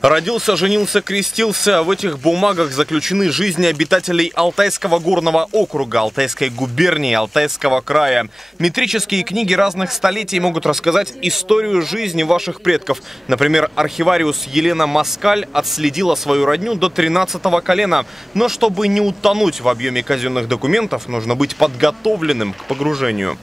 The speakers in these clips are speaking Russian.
Родился, женился, крестился. В этих бумагах заключены жизни обитателей Алтайского горного округа, Алтайской губернии, Алтайского края. Метрические книги разных столетий могут рассказать историю жизни ваших предков. Например, архивариус Елена Маскаль отследила свою родню до 13-го колена. Но чтобы не утонуть в объеме казенных документов, нужно быть подготовленным к погружению.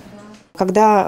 Когда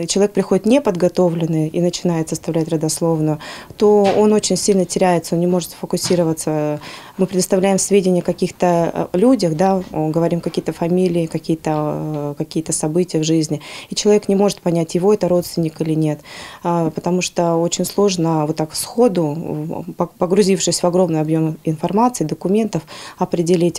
э, человек приходит неподготовленный и начинает составлять родословную, то он очень сильно теряется, он не может сфокусироваться. Мы предоставляем сведения о каких-то э, людях, да, говорим какие-то фамилии, какие-то э, какие события в жизни, и человек не может понять, его это родственник или нет, э, потому что очень сложно вот так сходу, погрузившись в огромный объем информации, документов, определить,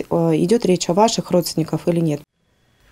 идет речь о ваших родственниках или нет.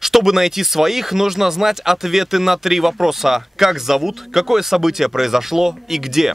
Чтобы найти своих, нужно знать ответы на три вопроса. Как зовут, какое событие произошло и где.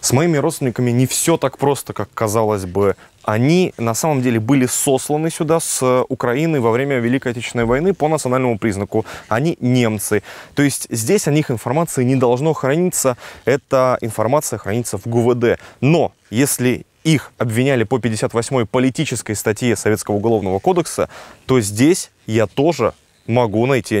С моими родственниками не все так просто, как казалось бы. Они на самом деле были сосланы сюда с Украины во время Великой Отечественной войны по национальному признаку. Они немцы. То есть здесь о них информации не должно храниться. Эта информация хранится в ГУВД. Но если их обвиняли по 58-й политической статье Советского уголовного кодекса, то здесь я тоже могу найти о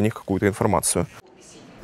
них какую-то информацию.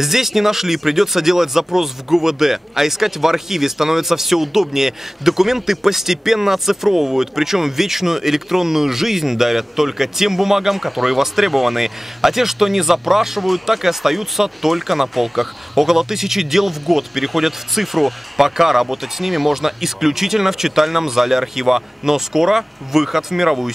Здесь не нашли, придется делать запрос в ГУВД, а искать в архиве становится все удобнее. Документы постепенно оцифровывают, причем вечную электронную жизнь дарят только тем бумагам, которые востребованы. А те, что не запрашивают, так и остаются только на полках. Около тысячи дел в год переходят в цифру. Пока работать с ними можно исключительно в читальном зале архива. Но скоро выход в мировую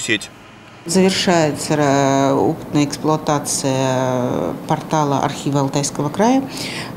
сеть. Завершается э, опытная эксплуатация портала архива Алтайского края.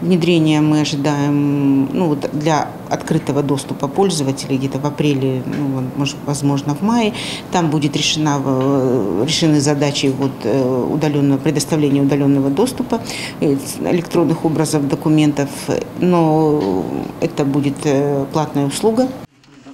Внедрение мы ожидаем ну, для открытого доступа пользователей где-то в апреле, ну, возможно, в мае. Там будет решена, э, решены задачи вот, э, удаленного, предоставления удаленного доступа электронных образов документов, но это будет платная услуга.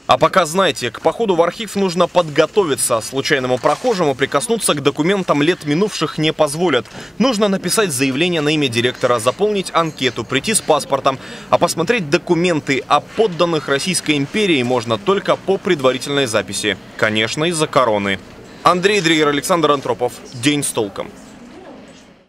А пока знайте, к походу в архив нужно подготовиться. Случайному прохожему прикоснуться к документам лет минувших не позволят. Нужно написать заявление на имя директора, заполнить анкету, прийти с паспортом. А посмотреть документы о подданных Российской империи можно только по предварительной записи. Конечно, из-за короны. Андрей Дрейер, Александр Антропов. День с толком.